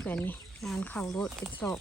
เอ้ยแบบนี้งานเข่ารถเป็นศอก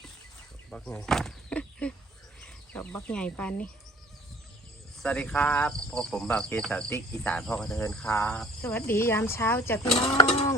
บักไงดอกบักใหญ่ปานนี้สวัสดีครับพวกผมบ่าวเกณฑ์สาวติ๊กอีสานพ่อกระเทินครับ สวัสดียามเช้าจ้ะพี่น้อง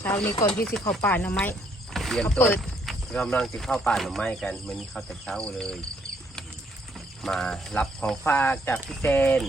เช้านี้ก่อนที่สิเข้าป่าหน่อไม้เรียนเขาต้เปินดกำลังจะเข้าป่าหน่อไม้กันมันนี้เข้าแต่เช้าเลย มารับของฝากจากพี่เซน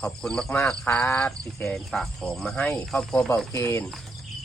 ขอบคุณมากๆครับพี่เซนฝากของมาให้ครอบครัวเบาเกณฑ์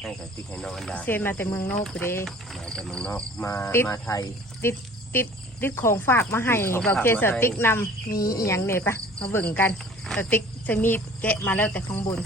ให้กับติ๊กให้น้องอันดาเซนมาแต่เมืองนอกกูเด้ มาจากเมืองนอกมาติ๊ก มาไทย ติดติดติดของฝากมาให้ติดของบอกฝากเซนมาสให้ ติ๊กนำมีอีหยังเนี่ยปะมาเบิ่งกันสติ๊กจะมีแกะมาแล้วแต่ข้างบน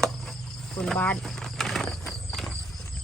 บนบ้าน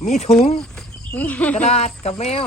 มีถุง กระดาษกับแมว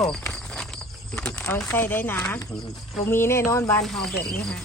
เอาไว้ใส่ได้นะบ่มีแน่นอนบ้านเฮาแบบนี้ค่ะ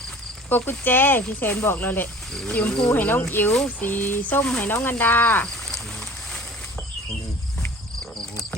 พวกกุญแจพี่เซนบอกเราเลยสีชมพูให้น้องอิ๋วสีส้มให้น้องอันดา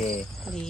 โอเคดี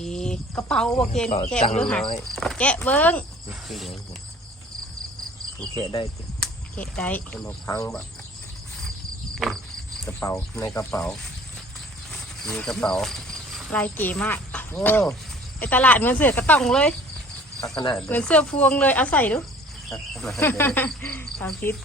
กระเป๋าบอกเกนเป่าแกะตังค์เบิ้งค่ะน้อยแกะเบิ้งนี่คืออย่างนี้โอเคได้แกะได้ขนมพังแบบนี่กระเป๋าในกระเป๋า มีกระเป๋าลายเก๋มากโอ้ไปตลาดเหมือนเสือกระต่องเลยทักขนาดเหเลมือยนเสื้อพวงเลยเอาใส่ดูทักขนาดเลยตามคิด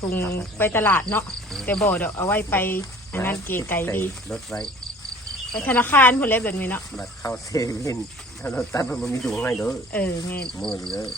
ถุงไปตลาดเนาะแต่บอกเดี๋ยวเอาไว้ไปอันนั้นเก๋ไก่ดีใส่รถไว้ ไปธนาคารพวกเล็แบบนี้เนาะบัตรเข้าเซเว่นถ้าเราตัดมันมีถุงให้เด้อเออเงี้ยมือเด้อ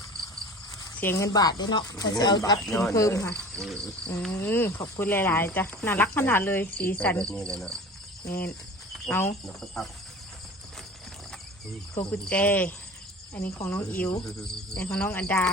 เสียเงินบาทด้วยเนาะถ้าจะเอาอัดเพิ่มเพิ่มค่ะอืมอืมขอบคุณหลายๆจ้ะน่ารักขนาดเลยสีสันแบบนี้เลยเนาะเงี้ยเอาแล้วก็พับพวงกุญแจ อันนี้ของน้องอิ๋วเป็นของน้องอันดา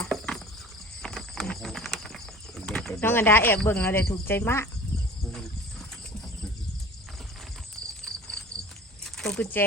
น้องอันดาแอบเบิ่งอะไรถูกใจมากพ วงกุญแจ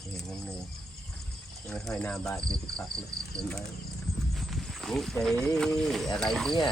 เองนั่นเลยไม่ค่อยหน้าบาดอยู่ที่ปักเลยเห็นไหมนี่เด้อะไรเนี่ย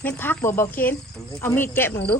เม็ดพักบอกบอกเคนเอามีดแกะมึงดู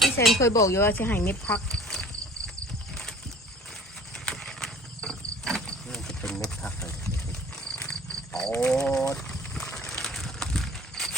พี่เซนเคยบอกอยู่ว่าจะให้เม็ดพักน่าจะเป็นเม็ดผักเลยโอ้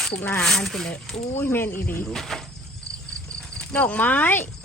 ปลูกหนาหันไปเลยอุ้ยเม่นอีดี ดูดอกไม้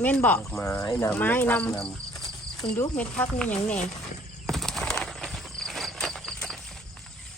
เม่นบดออกกไม้นำไม้เดผักนำมึงดูเม็ดพักนี่อย่างแหน่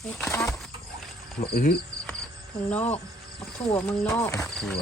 เม็ดพักมาอื้อเมึงนอกเอาถั่วเมึงนอกถั่ว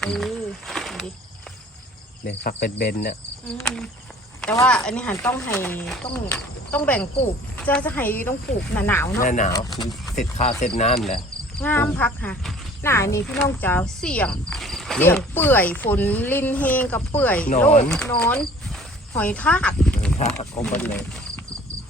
เออดูดิเนี่ยฝักเป็นเบนเนี่ยอืมแต่ว่าอันนี้หันต้องให้ต้องต้องแบ่งปลูกจะจะให้ต้องปลูกหนาหนาวหเนาะน้าหนาวเสร็จข้าวเสร็จน้ำแหละงามพักค่ะ หนานี่พี่น้องจ๋าเสี่ยงโรค เสี่ยงเปื่อยฝนลินเฮงกับเปื่อยหนอน โรคนอน หอยทากถ้าคมบันเลย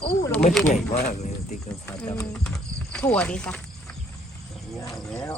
อู้ลงไม่ดินใหญ่มากเลยติ๊กเกอร์ฟ้าอืจับมถั่วดีจ้ะง่ายแล้ว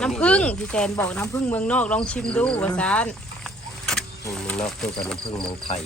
น้ำผึ้งพี่แจนบอกน้ำผึ้งเมืองนอกลองชิมดูว่าซานพึ่งเมืองนอกตัวกับน้ำผึ้งเมืองไทย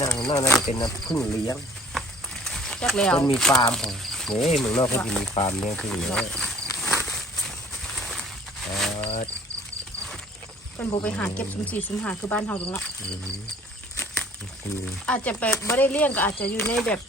น่าน่าน่าจะเป็นน้ำผึ้งเลี้ยงจักแล้วมันมีฟาร์มของเฮ้ยเมืองนอกเขาจะมีฟาร์มเลี้ยงผึ้งเยอะอ่า เป็นโบไปหาเก็บสุ่มสี่สุ่มหาคือบ้านเฮาตรงเนาะอืมคืออาจจะแบบไม่ได้เลี้ยงก็อาจจะอยู่ในแบบ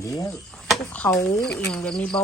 เลี้ยงภูเขาอย่างแบบมีโบ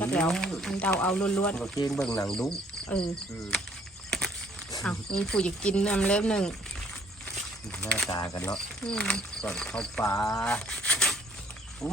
จักแล้วอืมมันเดาเอาล้วนเมื่อกี้เบิ่งหนังดูๆเอออืมอ้าวมีผู้อยากกินน้ำเล็บหนึ่งหน้าตากันเนาะอืมก่อนเข้าป่าโอ้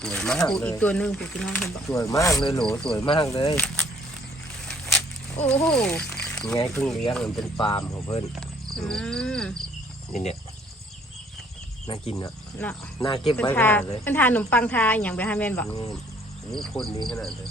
สวยมากผู้เลอียกตัวหนึ่งผู้พี่น้องเห็นบอกสวยมากเลยโหลสวยมากเลย โอ้โห ไงเพิ่งเลี้ยงมันเป็นฟาร์มของเพื่อนอืมนี่เนี่ยน่ากินอะเนาะน่าเก็บเป็นไว้ขทานาดเลยเป็นทาขนมปังทาอหย่างไปให้แม่นบอกนี่โอ้คนนี้ขนาดเลย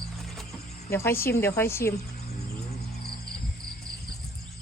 เดี๋ยวค่อยชิมเดี๋ยวค่อยชิม อืม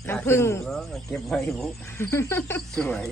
น้ำผึ้งเก็บไว้บุสวย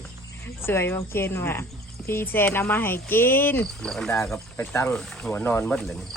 สวยบอกเกนว่ะพี่แซนเอามาให้กินนักอันดาก็ไปตั้งหัวนอนหมดเลยนี่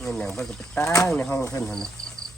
เงินอย่างเพื่อนก็ไปตั้งในห้องเพื่อนนั่นนะ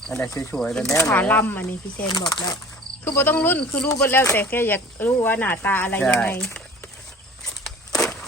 อันใดสวยๆเป็แล้วนแล้วขานะล่ำอันนี้พี่แซนบอกแล้ว คือบ่ต้องรุ่นคือรู้หมดแล้วแต่แค่อยากรู้ว่าหน้าตาอะไรยังไง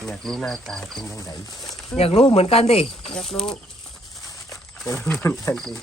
อยากรู้หน้าตาเป็นยังไงอยากรู้เหมือนกันดิอยากรู้อยากรู้เหมือนกันดิ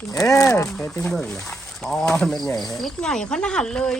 กินเอขาอล่เคยติ้งเบิ่งเลยปอเม็ดใหญ่ฮะำนิดใหญ่ขนาดเลย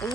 โอ้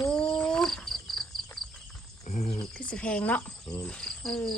อืมคือสิแพงเนาะอืมเออ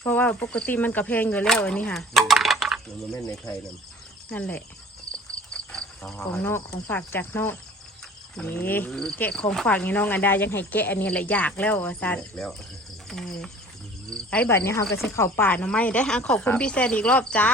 เพราะว่าปกติมันกระเพงอยู่แล้วอันนี้ค่ะ แล้วมันไม่ในไทยนั่นนั่นแหละปอของนอกของฝากจากนอกนี่แกะของฝากนี่น้องอันดายังให้แกะอันนี้แหละอยากแล้วว่าซันแล้วเออไอ้บัดนี้เขาก็จะเข้าป่าหน่อไม้ได้ออะขอบคุณพี่แซนอีกรอบจ้า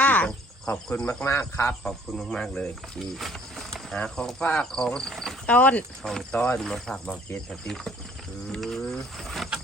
ขอบคุณมากๆครับ ขอบคุณมากๆเลยที่หาของฝากของต้นของต้อนมาฝากบอกเจนสติกอืม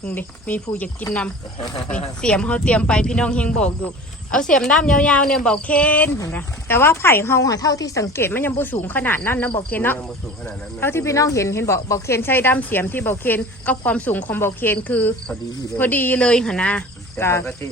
นี่ดิมีผู้อยากกินนำนี่เสียมเขาเตรียมไปพี่น้องเฮงบอกอยู่ เอาเสียมด้ามยาวๆเนี่ยบอกเคนเห็นไหมแต่ว่าไผ่เขาหาเท่าที่สังเกตมันยังบ่สูงขนาดนั้นนะบอกเคนเนาะยังบ่สูงขนาดนั้นนะเท่าที่พี่น้องเห็นเห็นบอกบอกเคนใช้ด้ามเสียมที่บอกเคนกับความสูงของบอกเคนคือพอดีเลยพอดีเลยหนนะแต่เขาก็ที่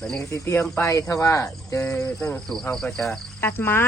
วันนี้ก็ที่เตรียมไปถ้าว่าเจอต้นสูงเขาก็จะตัดไม้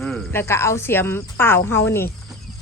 อืมแล้วก็เอาเสียมเปล่าเฮานี่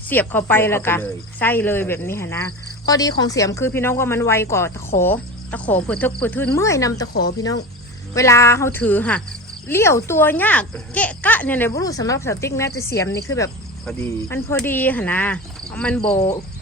เสียบเข้าไปเสียบแล้วก็เข้าไปเลยใส่เลยแบบนี้หนนะข้อดีของเสียมคือพี่น้องว่ามันไวกว่าตะขอตะขอเพื่อทึกเพื่อทืนเมื่อยนำตะขอพี่น้อง เวลาเขาถือค่ะเลี้ยวตัวยากเกะกะเนี่ยเลยบุรุษสำหรับสติ๊กนะจะเสียมนี่คือแบบพอดี มันพอดีหนนะมันโบ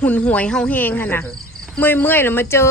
หุ่นหวยเฮาเฮงค่ะนะเมื่อยเมื่อยๆแล้วมาเจอ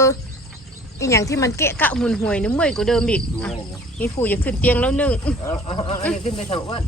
อีกอย่างที่มันเกะกะหุ่นหวยเนี่ยเมื่อยกว่าเดิมอีกเมื่อะอยเลยมีผู้อยากขึ้นเตียงแล้วหนึ่งเอาเอาเอาเอาขึ้นไปทางอ้วน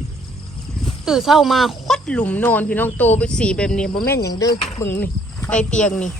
ตื่นเช้ามาควัดหลุมนอนพี่น้องโตเป็นสีแบบนี้บ่แม่นอย่างเด้อเบึงนี่ใต้เตียงนี่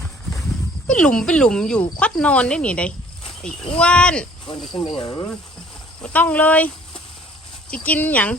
เป็นหลุมเป็นหลุมอยู่ควัดนอนได้นี่ได้ไอ้อ้วนอ้วนจะขึ้นไปอย่าง บ่ต้องเลยจะกินหยัง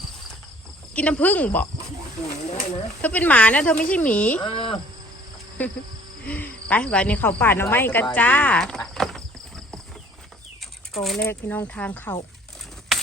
กินน้ำผึ้งบอกขึ้นไม่ได้นะเธอเป็นหมานะเธอไม่ใช่หมีอ้าวไปวันนี้เขาป่าหน่อไม้กันจ้าไปโตแรกพี่น้องทางเขา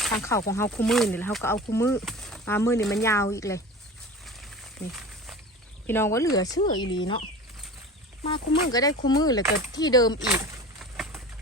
ทางเขาของเฮาคู่มือนี่แล้วเขาก็เอาคู่มือมามือนี่มันยาวอีกเลยนี่พี่น้องว่าเหลือเชื่ออีหลีเนาะมาคู่มือก็ได้คู่มือแล้วก็ที่เดิมอีก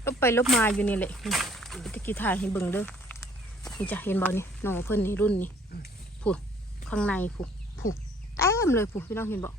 ลบไปลบมาอยู่นี่แหละนี่ตะกี้ถ่ายให้เบิ่งเด้อ นี่จะเห็นบอนี่หน่อเพิ่นนี่รุ่นนี่ผูข้างในผูผูเต็มเลยผูพี่น้องเห็นบ่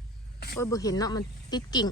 โอ้ยบ่เห็นเนาะมันติดกิ่ง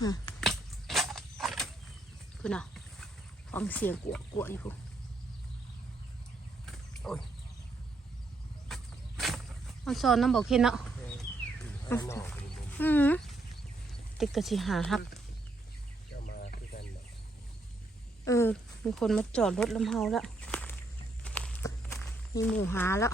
อืมคือน่ะฟังเสียงกวกวอยู่พูโอ้ยมันซอนน้ำบอกเคนเนาะอืมติดกระสิหาฮักจะมาคือกันเนาะเออ มีคนมาจอดรถลำเฮาแล้ว มีหมูหาแล้ว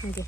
นี่ดิ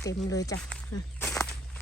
เต็มเลยจ้ะ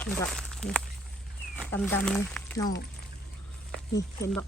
นี่ก็นี่ดำดำๆนอกนี่เห็นบอก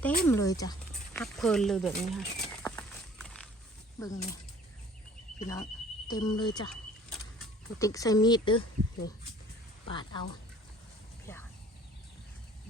เต็มเลยจ้ะพักเพลินเลยแบบนี้ค่ะเบิ่งเลยพี่น้องเต็มเลยจ้ะติ๊กใส่มีดเด้อนี่ปาดเอาอย่า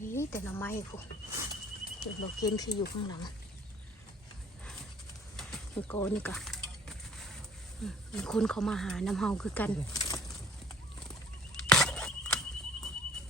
นี่แต่หน่อไม้พวก เดี๋ยวเราเกณฑ์ที่อยู่ข้างหลังนี่โกนี่ก็อืมมีคนเขามาหาน้ำเฮาคือกัน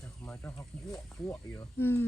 จะมาเจ้าฮักบวกบวกอยู่อืม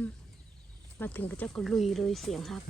มาถึงก็เจะก็ลุยเลยเสียงฮัก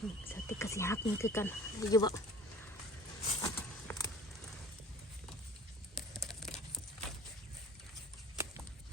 อืมสติกกะสิฮักนี่คือกันอยู่บ่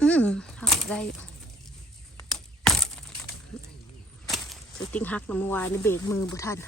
อืมฮักได้อยู่ส ติ้งฮักน้ำวายในเบรกมือบุทัน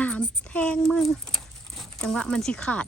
น้ำแทงมือ จังหวะมันสิขาด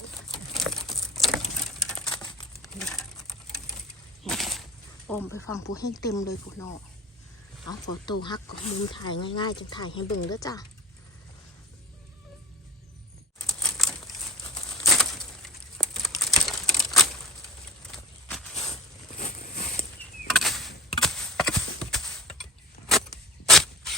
อมไปฟังผู้แห้งเต็มเลยผู้นอเอาฝนตูฮักมือถ่ายง่ายๆจังถ่ายให้เบิ่งเด้อจ้า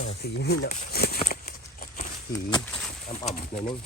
หน่อสีนี่เนาะสีอ่ำๆหน่อยนึง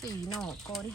สี่ห นอกก่อน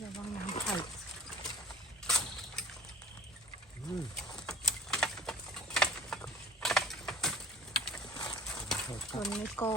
ระวังน้ำไข่อืมต้นนี้ก็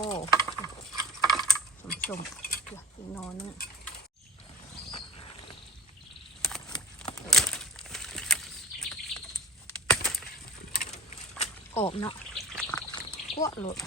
สมๆเดี๋ยวอีนอนนึงออกเนาะกวะหลุด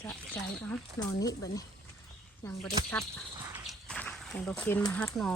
สะใจเนาะนอนี้แบบนี้ ยังไม่ได้ทับยังเราเคียนมาฮักหนอ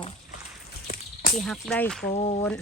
ที่ฮักได้โกน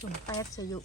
ส่วนแป๊ดจะอยู่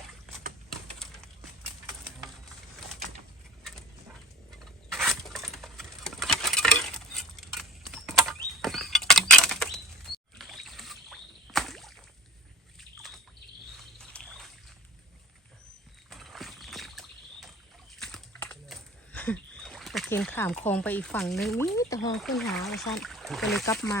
ตะเคีย นขามคลองไปอีกฝั่งหนึงนี่แต่หอยขึ้นหาว่าสั้นก็เลยกลับมา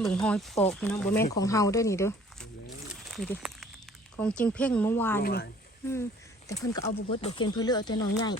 เบิ่งหอยโปกเนาะบ่แม่นของเฮาเด้วยนี่เด้อนี่ดิของจริงเพ่งเมื่อวานนี่อืมแต่เพิ่นก็เอาบ่เบิดดอกเคียนเพื่อเลือกเอาแต่หนองใหญ่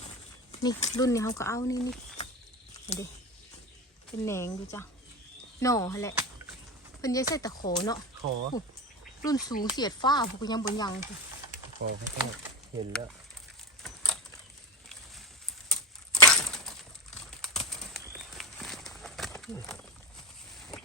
นี่รุ่นนี้เขาก็เอานี่นี่นี่ดิเป็นแหนงดูจ้ะหน่อหั่นแหละเพิ่นยังใส่ตะโขเนาะขอรุ่นสูงเสียดฟ้าพวกก็ยังบ่ยังขอพระเจ้าเห็นแล้ว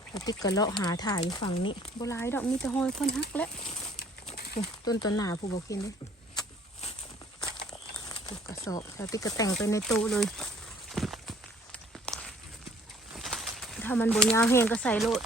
เอาติ๊กกระเลาะหาถ่ายอยู่ฝั่งนี้โบรายดอกมีแต่หอยคนฮักแล้วโอ้ต้นต้นหนาผู้บอกกินเลยเอากระสอบเอาติ๊กกระแต่งไปในตู้เลย ถ้ามันบนยาวแหงก็ใส่โลด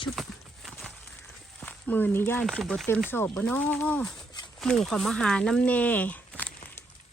ชุบ มือนี้ย่านสิบเต็มสอบบ่นอหมู่เขามาหาน้ำแน่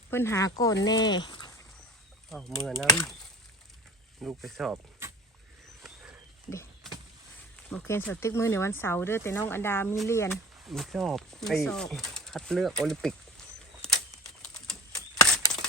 เพิ่นหาก่อนแน่เอาเมื่อน้ำ ลูกไปสอบบอกเคนสติ๊กมือในวันเสาร์เด้อแต่น้องอันดามีเรียน มีสอบมีไปสอบ คัดเลือกโอลิมปิก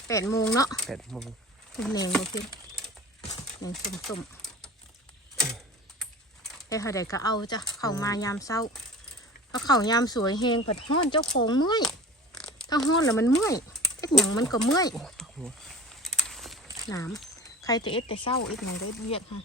แปดโมงเนาะแปดโมงเป็นแหนงบอกเคนแหนงสมสมๆแต่เขาใดก็เอาจ้ะเข้ามายามเศร้าถ้าเข้ายามสวยเฮงผัดห้อนเจ้าของเมื่อยถ้าห้อนแล้วมันเมื่อยเอ็ดหยังมันก็เมื่อยหนาม ใครจะเอ็ดแต่เศร้าเอ็ดหยังก็เอ็ดเวียกฮะ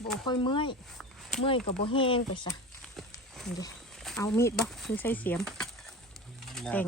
โบค่อยเมื่อย เมื่อยกับโบแห้งไปซะนี่ดิเอามีดบ่มีใส่เสียมแต่ง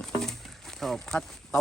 สอบคัดโต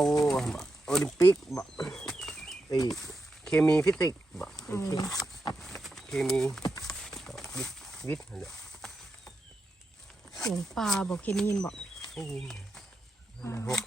บ่โอลิมปิกบ่ไอเคมีฟิสิกส์บ่อืมเคมีวิทย์วิทย์นั่นแหละเสียงปลาบอกเคยได้ยินบอกไม่ยินมันหก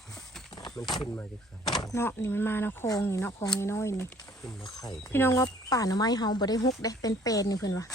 มันขึ้นมาจากสาย เนาะนี่มันมานะคลองนี่เนาะคลองน้อยๆนี่ขึ้นมาไข่พี่น้องว่าป่าหน่อไม้เฮาบ่ได้ฮุกได้เป็นเป็นนี่เพิ่นว่า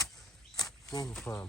นี่มีความ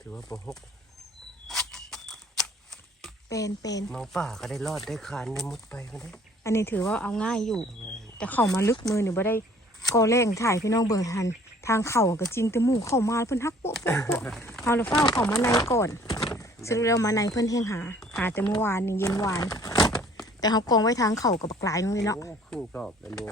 ถือว่าปหกเป็นเป็นเมาป่าก็ได้รอดได้คานได้มุดไปก็ได้ อันนี้ถือว่าเอาง่ายอยู่ แต่เข้ามาลึกมือนี่บ่ได้กอแรงถ่ายพี่น้องเบิ่งหัน ทางเข้าก็จริงแต่หมู่เข้ามาเพิ่นฮักโป๊ะโป๊ะโป๊ะเอาแล้วเฝ้าเข้ามาในก่อนสรุปแล้วมาในเพิ่นเฮงหา หาแต่เมื่อวานนี่เย็นวาน แต่เขากองไว้ทางเข้ากับบักหลายนึงเลยเนาะโอ้ครึ่งสอบแล้วลูก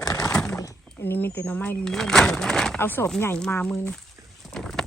อันนี้มีแต่หน่อไม้เลื่อนเลยนะเอาศพใหญ่มามือนี่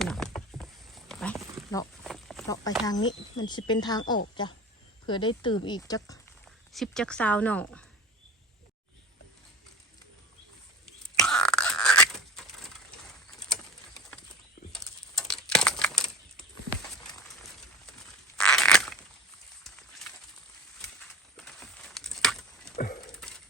เนาะไปเลาะเลาะไปทางนี้ มันจะเป็นทางออกจ้ะเผื่อได้ตื่มอีกจักสิบจักซาวเนาะ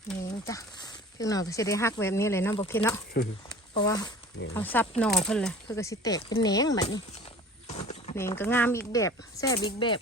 นี่จ้ะถึงห น่อยก็จะได้ฮักแบบนี้เลยเนาะบอกคิดเนาะ เพราะว่าเนี่ยเขาซับหน่อเพิ่นเลยเพื่อก็สิแตกเป็นแหนงแบบนี้แหนงก็งามอีกแบบแซ่บอีกแบบ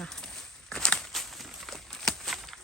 นะ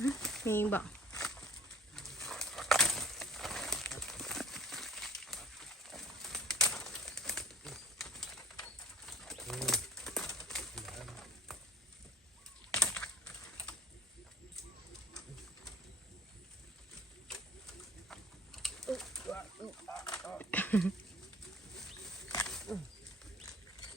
ฮะมีอีกบอก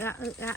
จะอึอะอึอะ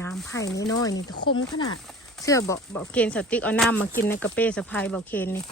น้ำไผ่น้อยๆนี่คมขนาดเชื่อบอกบอกเกณฑ์สติ๊กเอาน้ำมากินในกระเป้สะพายบอกเคนนี่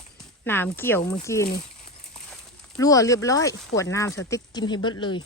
น้ำเกี่ยวเมื่อกี้นี่รั่วเรียบร้อยขวดน้ำสติ๊กกินให้เบิดเลย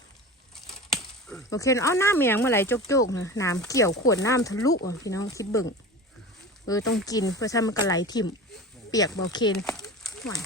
บอเคนเอาน้ำเมียงเมื่อไหร่โจกๆนะน้ำเกี่ยวขวดน้ำทะลุอะพี่น้องคิดเบิ่งเออต้องกินเพราะฉะนั้นมันก็ไหลทิ่ม เปียกบอเคนหวาน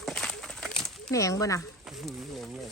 แหนงบ่นะอื้อหืออย่างเงี้ย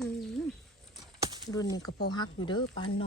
อืมรุ่นนี้กระโปรงฮักอยู่เด้อปานโน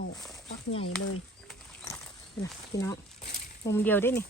ปักใหญ่เลยนะพี่น้องมุมเดียวได้นี่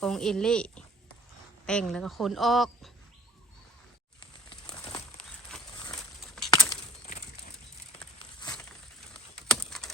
กองเอลเล่แต่งแล้วก็คนออก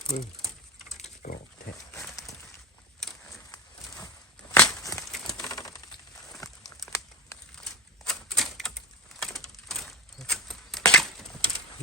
กรอบแท้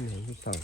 ไหนที่สอง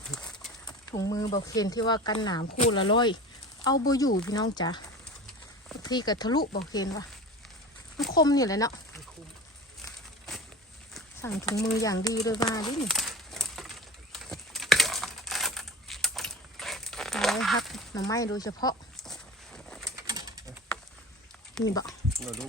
ถุงมือบอกเคนที่ว่ากันหนามคู่ละร้อย เอาโบอยู่พี่น้องจ๋าพี่กับทะลุบอกเคนว่ามันคมนี่แหละเนาะสั่งถุงมืออย่างดีเลยมาดิเอาไว้ฮัก หน่อไม้โดยเฉพาะ นี่บอกเราดู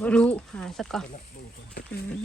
บ่รู้หาสักก่อนไปละดูก่อนอืม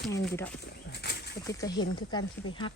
แม่นดีดอกปฏิจะเห็นคือการที่ไปฮัก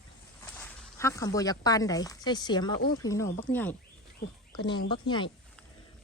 ฮักคำโบอยากปานใดใส่เสียมเอาอู้ผิวหนองบักใหญ่อุ๊ยกระแนงบักใหญ่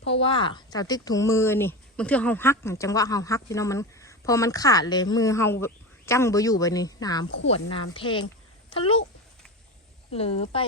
เพราะว่าจะติ๊กถุงมือนี่บางทีเฮาฮักน่ะจังหวะเฮาฮักที่เนาะมัน พอมันขาดเลยมือเฮาจังบ่อยู่แบบนี้น้ำขวนน้ำแทงทะลุหรือไป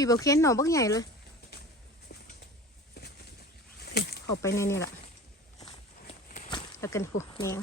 พี่บอกเค้นหนอบักใหญ่เลยเข้าไปในนี่แหละแล้วกันผู้แนง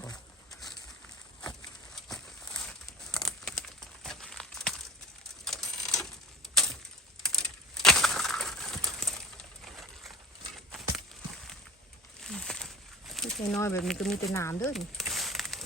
ไม่ใช่น้อยแบบนี้ก็มีแต่น้ำด้วย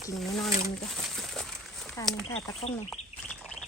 กินน้อยๆแบบนี้ก็การนึงแค่ตะก้องเลย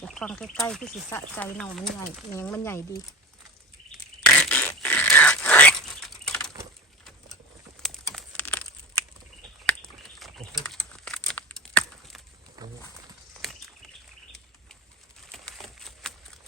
อยากฟังใกล้ๆที่ศีรษะใจหน่อมันใหญ่เองมันใหญ่ดี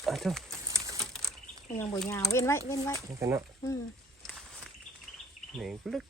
อะเจ้ายังบ่ยาวเว้นไว้เว้นไว้นี่กันเนาะอืมเหน่งลึก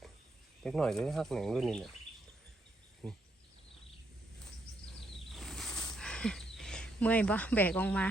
เล็กหน่อยเลยฮักเหน่งรุ่นนี้เนี่ย เมื่อยปะแบกออกมา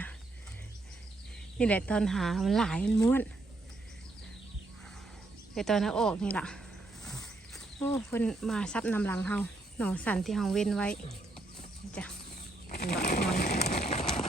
นี่แหละตอนหามันหลายมันม้วนไปตอนนั้นออกนี่ล่ะ โอ้เพิ่นมาซับนำหลังเฮาหนองสันที่เฮาเว้นไว้จ้ะเป็นดอกนอน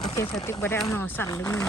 โอเคสติ๊กบ่ได้เอาหนองสันหรือมึง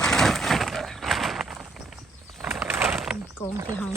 โกงที่เฮา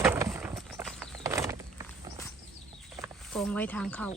โกงไว้ทางเข้า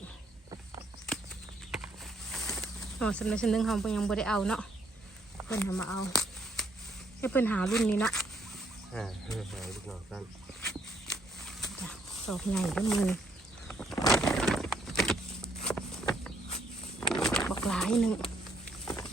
องสันในสันหนึงเฮายังบ่ได้เอาเนาะเพิ่นเอามาเอาให้เพิ่นหารุ่นนี้เนาะอ่าหายลูกน้องสั้นดอกใหญ่ด้วยมือบักหลายหนึ่ง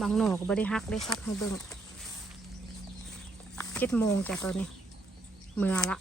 บางหน่อก็ไม่ได้ฮักได้ซับให้เบิ่งเจ็ดโมงจ้ะตอนนี้ เมื่อละ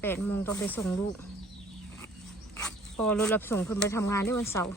แปดโมงต้องไปส่งลูก พอรถรับส่งเพิ่นไปทำงานได้วันเสาร์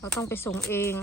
เราต้องไปส่งเอง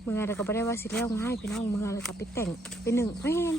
เมื่อเราก็ไม่ได้ว่าสิแล้วง่ายพี่น้องเมื่อเราก็ไปแต่งไปหนึ่งแม่น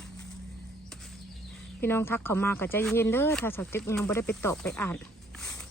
พี่น้องทักเขามาก็ใจเย็นๆเด้อถ้าสาวติ๊กยังไม่ได้ไปตอบไปอ่าน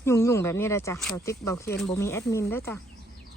ยุ่งๆแบบนี้ละจ้ะสาวติ๊กเบาเคียนบ่มีแอดมินเด้อจ้ะ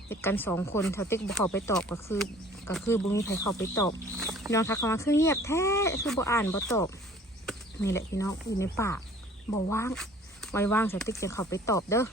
เด็กกันสองคนสาวติ๊กเขาไปตอบก็คือก็คือบ่มีใครเข้าไปตอบพี่น้องทักเขามาคือเงียบแท้คือบ่อ่านบ่ตอบนี่แหละพี่น้องอยู่ในป่าบ่ว่างไว้ว่างสาวติ๊กจะเข้าไปตอบเด้อ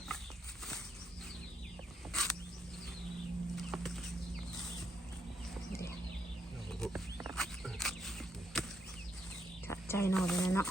สะใจหนอนเลยเนาะ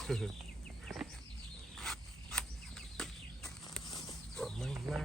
ไม่มา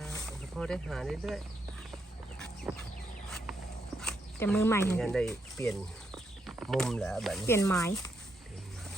พอได้หาเรื่อยแต่มือใหม่ๆเนี่ยงั้นได้เปลี่ยนมุมแล้วแบบนี้เปลี่ยนไม้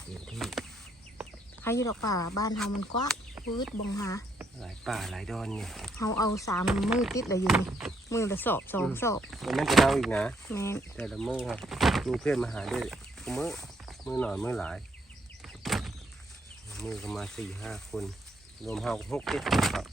เปลี่ยนที่ใครอยู่ดอกป่าบ้านเฮามันกว้างพืดบงหาเอหลายป่าหลายดอนเนี่ยเฮาเอาสามมือติดเลยอยู่นี่มือละสอบสองสอบมันนั่นจะเอาอีกนะแม่นแต่ละมือครับมีเพื่อนมาหาด้วยทุกมือมือหน่อยมือหลาย มือก็มาสี่ห้าคน รวมเฮาหกเจ็ดคนครับ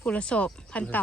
ผู้ละสอบพันต่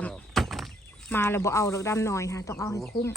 ำมาแล้วบ่เอาดอกดำหน่อยค่ะ ต้องเอาให้คุ้ม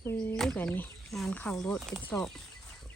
เฮ้ยแบบนี้งานเข่ารถเป็นสอบ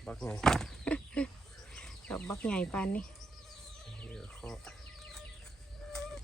บักไงดอกบักใหญ่ปานนี้เดี๋ยวขอ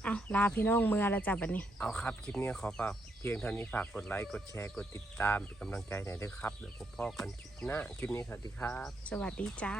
อ้าวลาพี่น้องเมื่อแล้วจ้ะบัดนี้ เอาครับ คลิปนี้ขอฝากเพียงเท่านี้ฝากกดไลค์ กดแชร์ กดติดตามเป็นกำลังใจหน่อยด้วยครับ เดี๋ยวพบพ่อกันคลิปหน้า คลิปนี้สวัสดีครับ สวัสดีจ้า